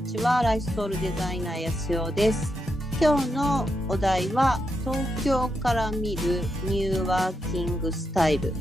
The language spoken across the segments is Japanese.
にちは。ライフソウルデザイナー安代です。今日のお題は東京から見るニューワーキングスタイル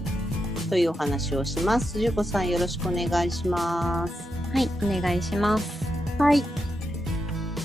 というお話をします。ゆうこさんよろしくお願いします。はい、お願いします。はい。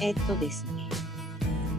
えっとですね。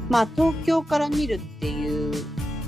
まあ東京から見るっていう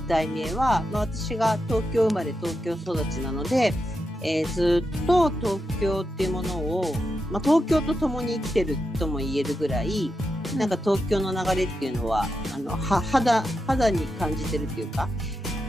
題名は、まあ、私が東京生まれ東京育ちなので、えーずっと東京っていうものを、まあ、東京と共に生きてるとも言えるぐらい、なんか東京の流れっていうのはあのは肌肌に感じてるっていうか、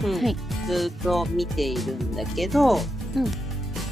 うんはい。ずっと見ているんだけど、うん。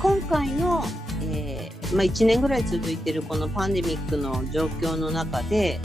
今回の、えーまあ、1年ぐらい続いてるこのパンデミックの状況の中で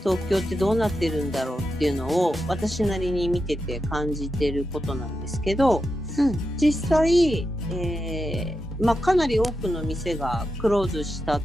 東京ってどうなってるんだろうっていうのを私なりに見てて感じてることなんですけどうん、実際、えーまあ、かなり多くの店がクローズした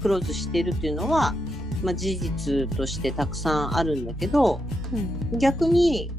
クローズしてるっていうのは、まあ、事実としてたくさんあるんだけどうん、逆に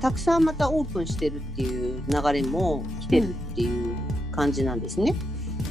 たくさんまたオープンしてるっていう流れも来てるっていう感じなんですね。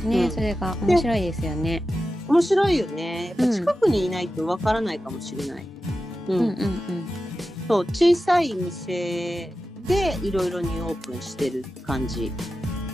ね、うんそれが面白いですよね。面白いよね。やっぱうん近くにいないとわからないかもしれない。うんうん、うん、そう小さい店でいろいろニューオープンしてる感じ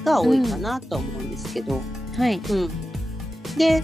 が多いかなとは思うんですけど、うん、はい、うん。で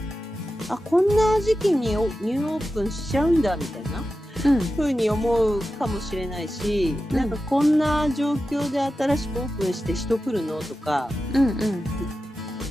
あこんな時期におニューオープンしちゃうんだみたいなうん、風に思うかもしれないし、うん。なんかこんな状況で新しくオープンして人来るのとかうん、うん、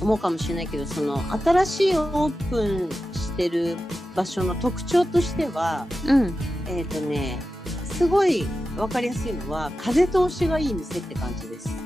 思うかもしれないけどその新しいオープンしてる場所の特徴としてはうん、えっ、とねすごい分かりやすいのは風通しがいい店って感じです。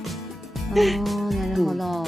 ああ、なるほど。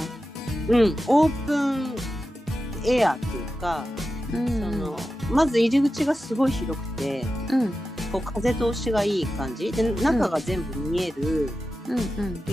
うん、オープンエアっていうか、うん、そのまず入り口がすごい広くてうん、こう風通しがいい感じ？で中が全部見える、うん、うん、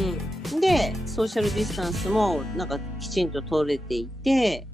うん。でソーシャルディスタンスもなんかきちんと取れていて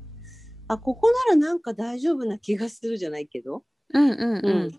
あここならなんか大丈夫な気がするじゃないけど、うん、うん、ううんん、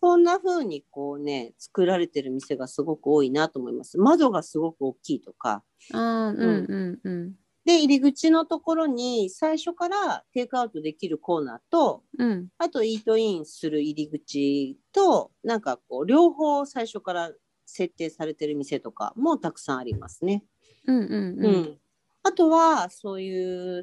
そんな風にこうね作られてる店がすごく多いなと思います。窓がすごく大きいとか。ああ、うん、うん、うん、で入り口のところに最初からテイクアウトできるコーナーとうん、あとイートインする入り口となんかこう両方最初から設定されてる店とかもたくさんありますね。うん、うん、ううん、ん、あとはそういう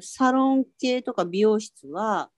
サロン系とか美容室は、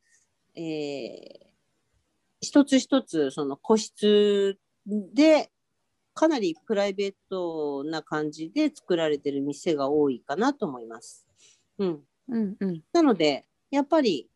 えー一つ一つその個室でかなりプライベートな感じで作られてる店が多いかなと思います。うん、うん、うん、なのでやっぱり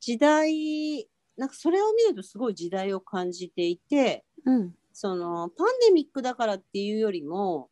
時代なんかそれを見るとすごい時代を感じていてうん、そのパンデミックだからっていうよりも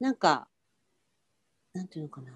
なんかなんていうのかな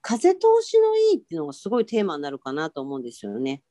風通しのいいっていうのがすごいテーマになるかなと思うんですよね。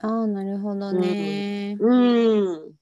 ああ、なるほどね。うん。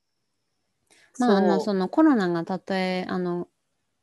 まあ、あの、そのコロナがたとえ、あの。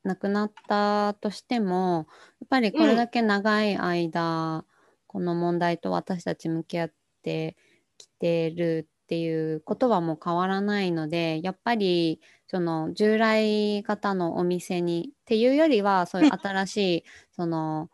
なくなったとしても、やっぱりこれだけ長い間、この問題と私たち向き合ってきてるっていうことはもう変わらないので、やっぱりその従来型のお店にっていうよりは、そういう新しい、その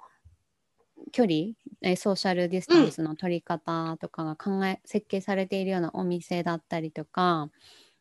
距離、えソーシャルディスタンスの取り方とかが考え、設計されているようなお店だったりとか、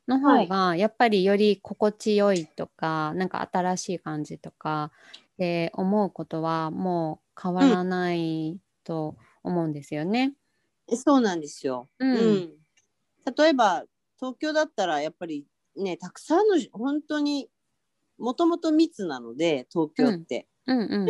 の方がやっぱりより心地よいとか、なんか新しい感じとかで思うことはもう変わらないと思うんですよね。そうなんですよ。うんうん例えば東京だったらやっぱりねたくさんの本当にもともと密なので東京って。うんうん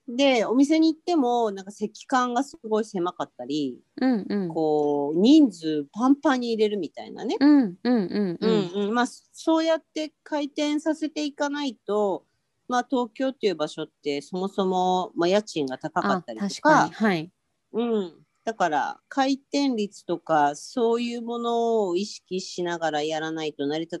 でお店に行ってもなんか席間がすごい狭かったり、うんうん。こう人数パンパンに入れるみたいなね、うんうんうんううんんうん。まあ、そうやって回転させていかないと、まあ、東京っていう場所ってそもそも、まあ、家賃が高かあったりと確かかに。はい。うん、だから回転率とかそういうものを意識しながらやらないと成り立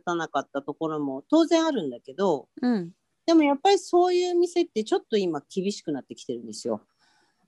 たなかったところも当然あるんだけどうんでもやっぱりそういう店ってちょっと今厳しくなってきてるんですよ。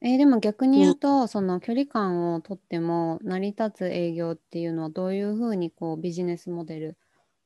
えーでも逆に言うと、その距離感をとっても成り立つ営業っていうのはどういうふうにこうビジネスモデル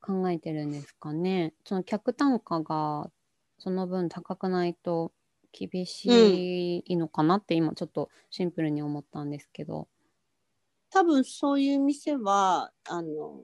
考えてるんですかね？その客単価がその分高くないと厳しいのかなって今ちょっとシンプルに思ったんですけど。多分そういう店はあの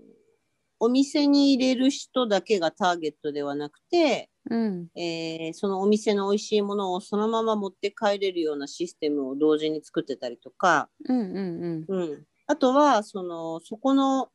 お店に入れる人だけがターゲットではなくて、うん。えーそのお店の美味しいものをそのまま持って帰れるようなシステムを同時に作ってたりとか、うんうんうん、あとはそのそこの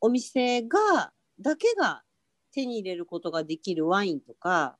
お店がだけが手に入れることができるワインとか、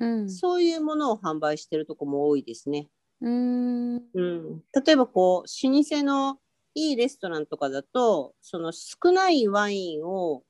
うん。そういうものを販売してるとこも多いですね。うん。うん、例えばこう老舗のいいレストランとかだとその少ないワインを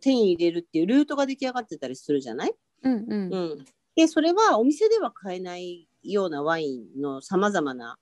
手に入れるっていうルートが出来上がってたりするじゃない、うんうん。うん、でそれはお店では買えないようなワインのさまざまな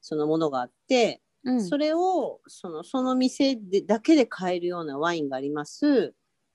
そのものがあって、うん。それをそのその店でだけで買えるようなワインがあります、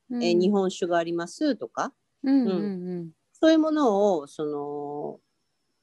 うん。えー日本酒がありますとか。うん。うん。そういうものをその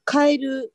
買える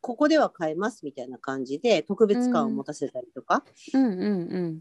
ここでは買えますみたいな感じで特別感を持たせたりとか、うんうん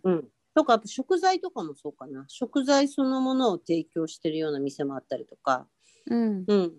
うん。うんとかあと食材とかもそうかな。食材そのものを提供してるような店もあったりとか,、うん。うん、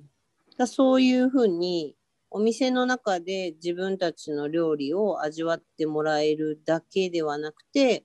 だそういうふうにお店の中で自分たちの料理を味わってもらえるだけではなくて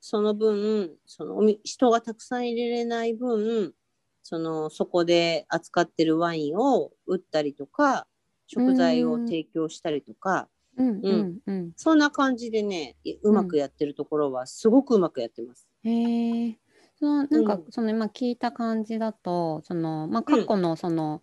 その分そのおみ人がたくさん入れれない分そのそこで扱ってるワインを売ったりとか食材を提供したりとか、うんうん。うんそんな感じでねいうまくやってるところはすごくうまくやってます。へえそのなんかうん。その今聞いた感じだとそのまあ過去のその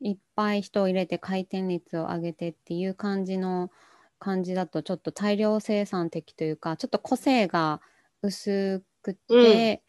いっぱい人を入れて回転率を上げてっていう感じの感じだとちょっと大量生産的というかちょっと個性が薄くて、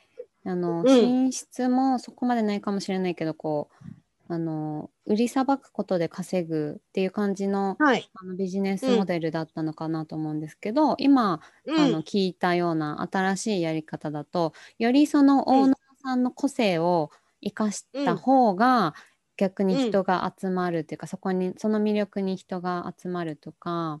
あのうん。品質もそこまでないかもしれないけどこうあの売りさばくことで稼ぐっていう感じのはい、あのビジネスモデルだったのかなと思うんですけど、今うん。あの聞いたような新しいやり方だとよりそのオーナーさんの個性を生かした方が逆に人が集まるっていうか、そこにその魅力に人が集まるとか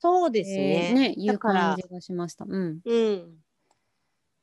そうですね。えーねいう感じがしました。うん。うん、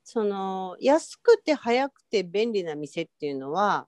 その安くて早くて便利な店っていうのは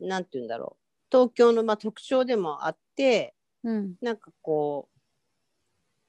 なんて言うんだろう。東京のまあ特徴でもあってうん。なんかこう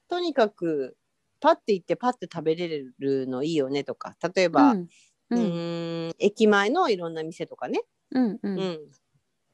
とにかくパッて行ってパッて食べれるのいいよねとか例えば、ううん。うん駅前のいろんな店とかね、うんううんん。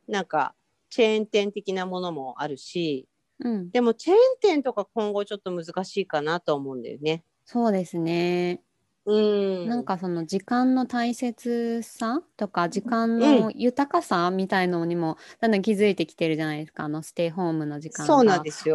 なんかチェーン店的なものもあるしうん。でもチェーン店とか今後ちょっと難しいかなと思うんだよね。そうですね。うん、なんかその時間の大切さとか時間の豊かさみたいのにもだんだん気づいてきてるじゃないですか。あのステイホームの時間が。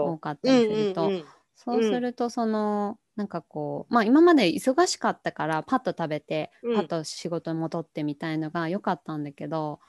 多かったりすると。そうするとその、なんかこうまあ今まで忙しかったからパッと食べて、うん。パッと仕事に戻ってみたいのが良かったんだけど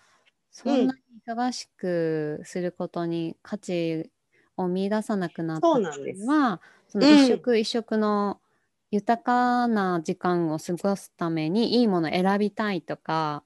そんなに忙しくすることに価値を見出さなくなったそうなんそのうん一食一食の豊かな時間を過ごすためにいいものを選びたいとか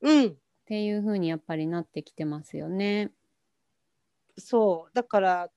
うん、っていう風にやっぱりなってきてますよね。そう。だから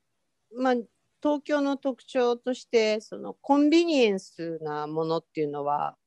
まあ東京の特徴としてそのコンビニエンスなものっていうのは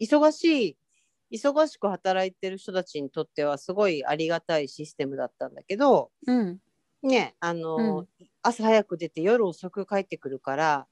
忙しい忙しく働いてる人たちにとってはすごいありがたいシステムだったんだけどうん、ねあの、うん。朝早く出て夜遅く帰ってくるから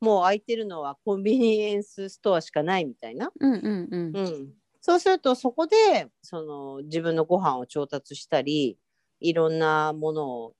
もう空いてるのはコンビニエンスストアしかないみたいな。うんうんうんうん、そうするとそこでその自分のご飯を調達したりいろんなものを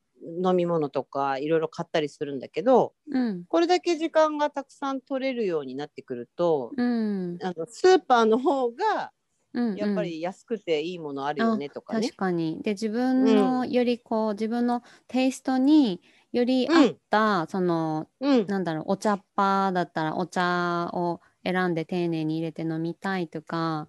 飲み物とかいろいろ買ったりするんだけどうんこれだけ時間がたくさん取れるようになってくると、うんあのスーパーの方がうんやっぱり安くていいものあるよねとかね確。かに。で自分のよりこう、自分のテイストにより合った、そのうん、なんだろうお茶っ葉だったらお茶を選んで丁寧に入れて飲みたいとか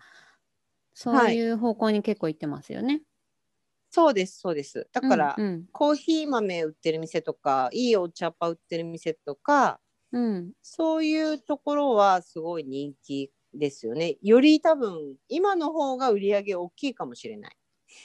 そういう方向に結構行ってますよね。そうですそうです。だから、うんコーヒー豆売ってる店とかいいお茶っ葉売ってる店とかうんうんそういうところはすごい人気ですよね。より多分今の方が売り上げ大きいかもしれない。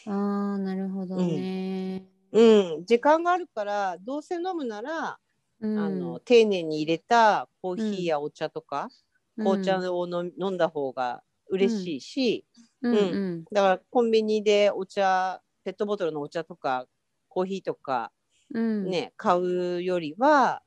あーなるほどね。うん、時間があるからどうせ飲むなら、うん。あの丁寧に入れたコーヒーやお茶とか、紅茶うんを飲飲んだ方が嬉しいし、うんうん。だからコンビニでお茶ペットボトルのお茶とかコーヒーとかうん、ね、買うよりは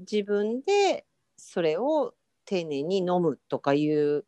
自分でそれを丁寧に飲むとかいう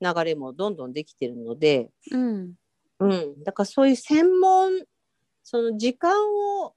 流れもどんどんできてるので、うん、うん、だからそういう専門その時間を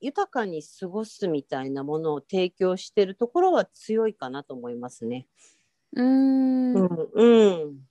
豊かに過ごすみたいなものを提供してるところは強いかなと思いますね。うーん、うん、うん、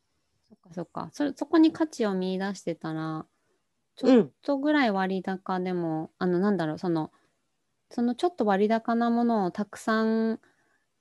そっかそっか。そそこに価値を見出してたらちょっうん、とぐらい割高でも、あのなんだろうそのそのちょっと割高なものをたくさん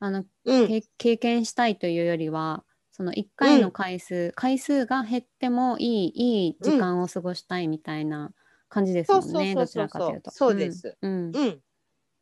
あのうん、け経験したいというよりはその1回の回数、回数が減ってもいいいい時間を過ごしたいみたいな感じですもんね、どちらかというと。そうですうんうん。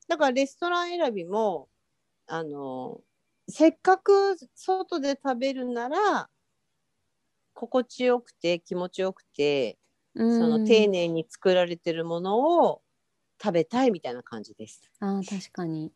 だからレストラン選びもあのせっかく外で食べるなら心地よくて気持ちよくてうん、その丁寧に作られてるものを食べたいみたいな感じです。あー確かに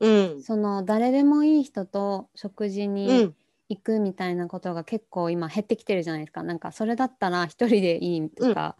うん。その誰でもいい人と食事うにん。行くみたいなことが結構今減ってきてるじゃないですか。なんかそれだったら一人でいいとか、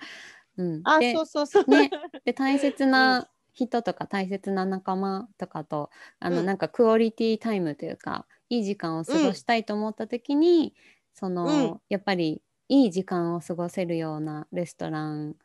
うん。あ、でそうそうそう。ね。で大切な人とか大切な仲間とかとあの、うん。なんかクオリティタイムというかいい時間を過ごしたいと思った時に、その、うん。やっぱりいい時間を過ごせるようなレストラン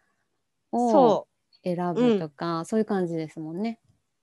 をそ選ぶとか、そういう感じですもんね。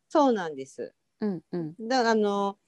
う。そうなんです。うんうん。だからあの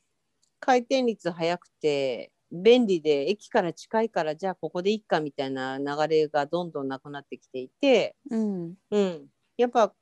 回転率早くて便利で駅から近いからじゃあここでいいかみたいな流れがどんどんなくなってきていて、うんうん、やっぱ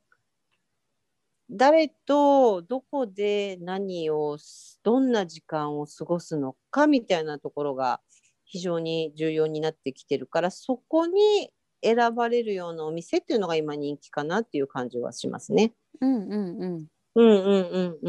誰とどこで何をどんな時間を過ごすのかみたいなところが非常に重要になってきてるからそこに選ばれるようなお店っていうのが今人気かなっていう感じはしますね。うんうんうんうんうんうん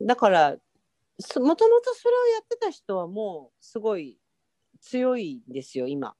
うん。だからそもともとそれをやってた人はもうすごい強いんですよ今。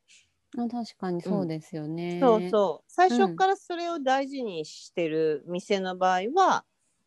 あ確かにそうですよね。そうそう。最初からそれを大事にしてる店の場合は、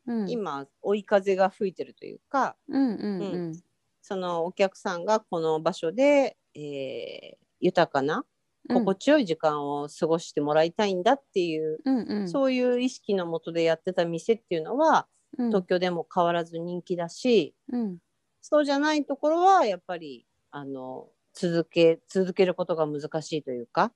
うん、今追い風が吹いてるというかうんうんうん。そのお客さんがこの場所で、えー豊かなうん。心地よい時間を過ごしてもらいたいんだっていう、うんうん。そういう意識のもとでやってた店っていうのはうん東京でも変わらず人気だし、うん。そうじゃないところはやっぱりあの続け続けることが難しいというか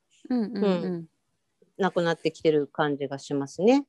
うんうんうん。なくなってきてる感じがしますね。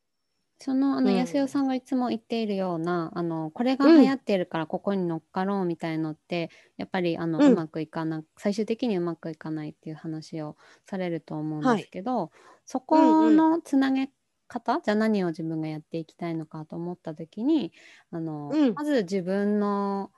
そのあのうん。安代さんがいつも言っているような、あのこれがうん。流行ってるからここに乗っかろうみたいのって、やっぱりあの、ううんまくいかな最終的にうまくいかないっていう話をされると思うんですけど、そこのつなげ方、じゃあ何を自分がやっていきたいのかと思った時にあの、うん。まず自分の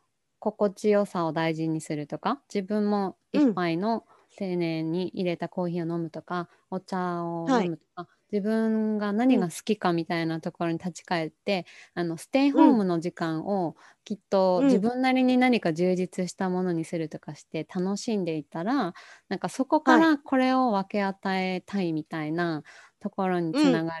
心地よさを大事にするとか自分も一杯の丁寧に入れたコーヒーを飲むとか、お茶を飲むとか、自分が何が好きかみたいなところに立ち返って、あのステイホームの時間をきっとうん。自分なりに何か充実したものにするとかして楽しんでいたらなんかそこからこれを分け与えたいみたいなところにつなが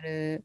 る、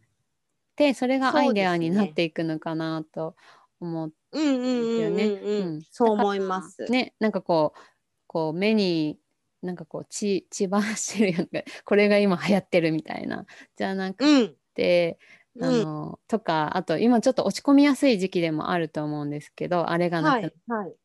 でそれがアイデアになっていくのかなと思って。うんうんうんうんよねうん。うん。そう思います。ねなんかこうこう目になんかこう血血走るようなこれが今流行ってるみたいなじゃなくうん。て、うん。あのとかあと今ちょっと落ち込みやすい時期でもあると思うんですけどあれがなくなっはいはい。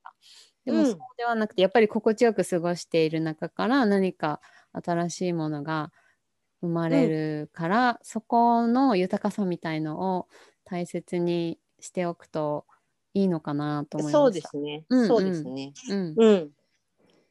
でもうん。そうではなくてやっぱり心地よく過ごしている中から何か新しいものが生まれるから、そこの豊かさみたいのを大切にしておくといいのかなと思いました。そうですね。うんうんそうですね。うんうん。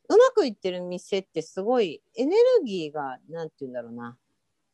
うまくいってる店ってすごいエネルギーがなんて言うんだろうな。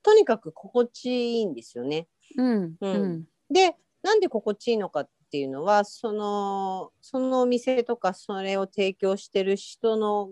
とにかく心地いいんですよね。うんうんうんでなんで心地いいのかっていうのはそのそのお店とかそれを提供してる人の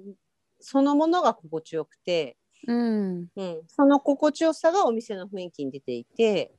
そのものが心地よくて、うん。うん、その心地よさがお店の雰囲気に出ていて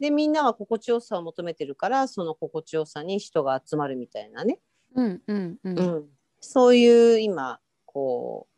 でみんなは心地よさを求めてるからその心地よさに人が集まるみたいなね、うんうんうん。うん、そういう今こう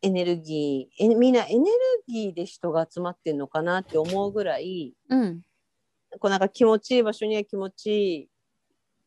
エネルギーえみんなエネルギーで人が集まってるのかなって思うぐらいうん。こうなんか気持ちいい場所には気持ちいい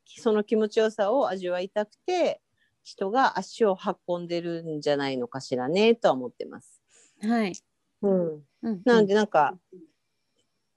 その気持ちよさを味わいたくて人が足を運んでるんじゃないのかしらねとは思ってます。はい。うん。うん。なのでなんか、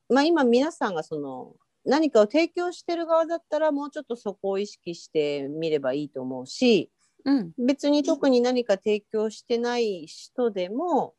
まあ今皆さんがその何かを提供してる側だったらもうちょっとそこを意識してみればいいと思うしうん。別に特に何か提供してない人でも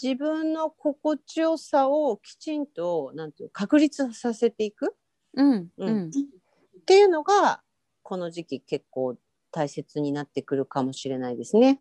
自分の心地よさをきちんとなんていう確立させていく。うん。ううんん。っていうのがこの時期結構大切になってくるかもしれないですね。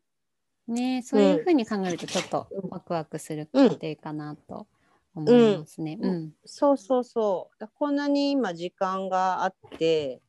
ねそういうふうに考えるとちょっとワクワクする過程かなと思いますね。ううん。んそうそうそう。だこんなに今時間があって、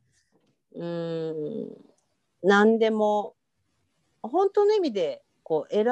うーん、何でも、本当の意味でこう選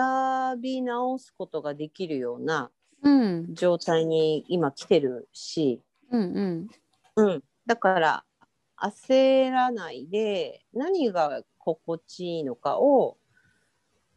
び直すことができるようなうん。状態に今来てるし、うんうん。うん、だから焦らないで何が心地いいのかを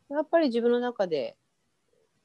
やっぱり自分の中で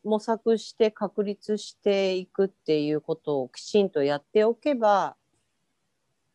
模索して確立していくっていうことをきちんとやっておけば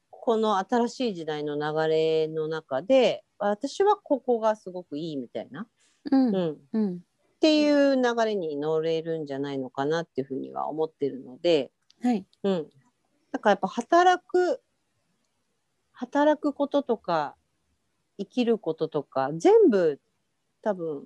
この新しい時代の流れの中で私はここがすごくいいみたいな、うんうん、っうんていう流れに乗れるんじゃないのかなっていうふうには思ってるので。はいうん。だからやっぱ働く、働くこととか、生きることとか、全部多分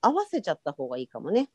合わせちゃった方がいいかもね。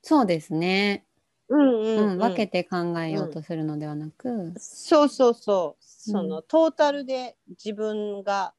そうですね。うんううん分けて考えようとするのではなく、そうそうそう。その、うトータルで自分が、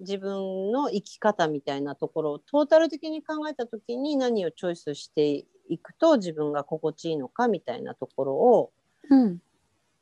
自分の生き方みたいなところをトータル的に考えた時に何をチョイスしていくと自分が心地いいのかみたいなところをうん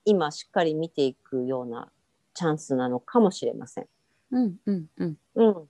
今しっかり見ていくようなチャンスなのかもしれません。うんうんうんうん。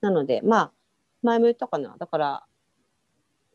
なので、まあ、前も言ったかな。だから、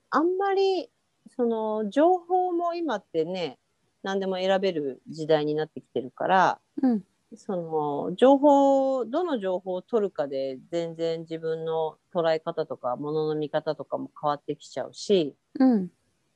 あんまり、その、情報も今ってね、何でも選べる時代になってきてるから、うんその、情報、どの情報を取るかで、全然自分の捉え方とか、ものの見方とかも変わってきちゃうし、うん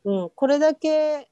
うん、これだけ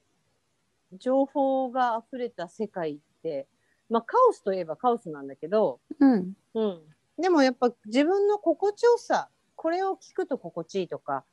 情報が溢れた世界って、まあ、カオスといえばカオスなんだけど、うん。うん、でもやっぱ自分の心地よさこれを聞くと心地いいとか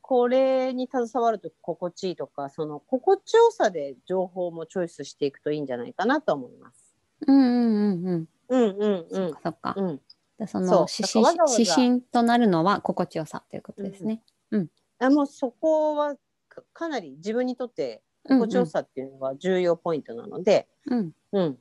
これに携わると心地いいとかその心地よさで情報もチョイスしていくといいんじゃないかなと思います。うんうんうんうん。うんうんうそっんかそっか。うん、でそのそう。指だからわざわざ。指針となるのは心地よさということですね。あもうそこはかかなり自分にとって心地よさっていうのが重要ポイントなので、うん。うん、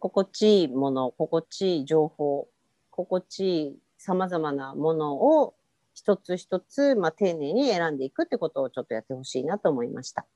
心地いいもの心地いい情報心地いいさまざまなものを一つ一つ、まあ、丁寧に選んでいくってことをちょっとやってほしいなと思いました。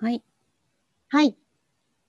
はい。はい。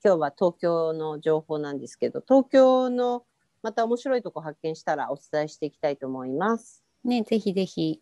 今日は東京の情報なんですけど、東京のまた面白いとこ発見したらお伝えしていきたいと思います。ねぜひぜひ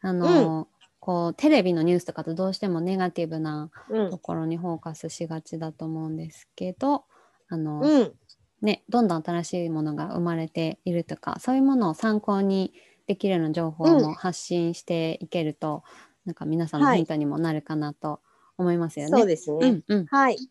あの、こうテレビのニュースとかとどうしてもネガティブなうんと。ころにフォーカスしがちだと思うんですけどあの、うん。ね、どんどん新しいものが生まれているとかそういうものを参考にできるような情報うんも発信していけると、なんか皆さんのはいヒントにもなるかなと思いますよね。そうですね。うんうん、はい。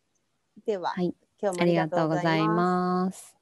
では、はい、今日もありがとうございます。